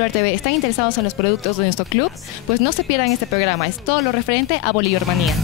Bolívar TV, ¿están interesados en los productos de nuestro club? Pues no se pierdan este programa, es todo lo referente a Bolívar Manía.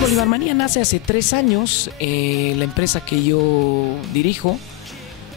Bolívar Manía nace hace tres años. Eh, la empresa que yo dirijo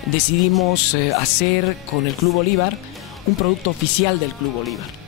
decidimos eh, hacer con el Club Bolívar un producto oficial del Club Bolívar.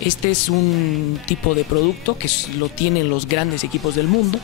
Este es un tipo de producto que lo tienen los grandes equipos del mundo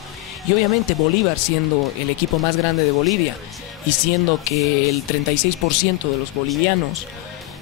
y obviamente Bolívar siendo el equipo más grande de Bolivia y siendo que el 36% de los bolivianos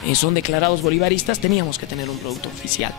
eh, son declarados bolivaristas, teníamos que tener un producto oficial.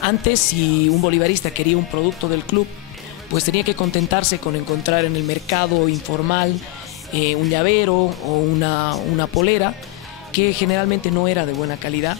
Antes, si un bolivarista quería un producto del club, pues tenía que contentarse con encontrar en el mercado informal eh, un llavero o una, una polera que generalmente no era de buena calidad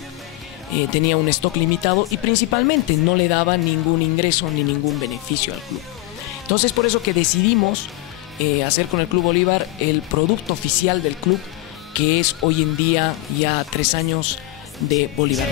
eh, tenía un stock limitado y principalmente no le daba ningún ingreso ni ningún beneficio al club. Entonces por eso que decidimos eh, hacer con el Club Bolívar el producto oficial del club, que es hoy en día ya tres años de Bolívar.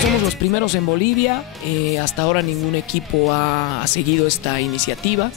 Somos los primeros en Bolivia, eh, hasta ahora ningún equipo ha seguido esta iniciativa.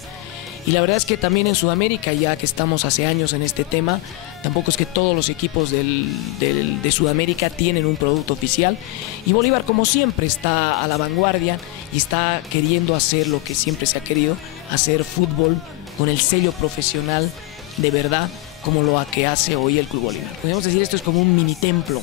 Y la verdad es que también en Sudamérica, ya que estamos hace años en este tema, tampoco es que todos los equipos de Sudamérica tienen un producto oficial. Y Bolívar, como siempre, está a la vanguardia y está queriendo hacer lo que siempre se ha querido, hacer fútbol con el sello profesional de verdad, como lo que hace hoy el Club Bolívar. Podríamos decir esto es como un mini templo.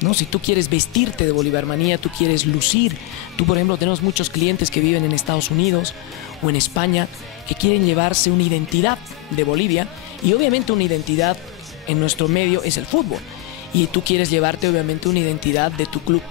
¿No? Si tú quieres vestirte de Bolívar Manía, tú quieres lucir. Tú, por ejemplo, tenemos muchos clientes que viven en Estados Unidos o en España que quieren llevarse una identidad de Bolivia y obviamente una identidad en nuestro medio es el fútbol. Y tú quieres llevarte obviamente una identidad de tu club.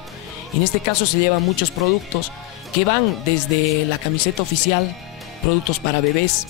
Y en este caso se llevan muchos productos que van desde la camiseta oficial, productos para bebés,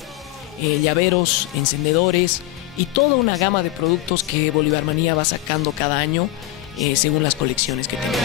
eh, llaveros, encendedores y toda una gama de productos que Bolívar Manía va sacando cada año eh, según las colecciones que tenemos.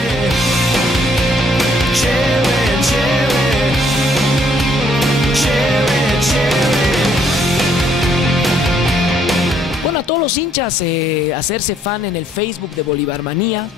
todos los hinchas eh, hacerse fan en el Facebook de Bolívar Manía,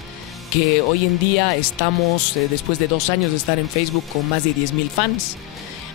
que hoy en día estamos, eh, después de dos años de estar en Facebook, con más de 10.000 fans.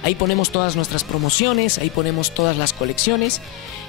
Ahí ponemos todas nuestras promociones, ahí ponemos todas las colecciones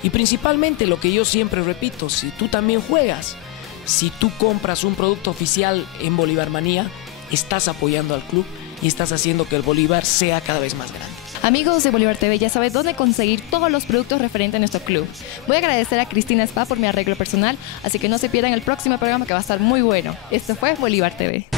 y principalmente lo que yo siempre repito, si tú también juegas, si tú compras un producto oficial en Bolívar Manía, estás apoyando al club y estás haciendo que el Bolívar sea cada vez más grande. Amigos de Bolívar TV, ya sabes dónde conseguir todos los productos referentes a nuestro club. Voy a agradecer a Cristina Spa por mi arreglo personal, así que no se pierdan el próximo programa que va a estar muy bueno. Esto fue Bolívar TV.